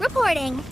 Reporting.